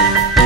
Bye.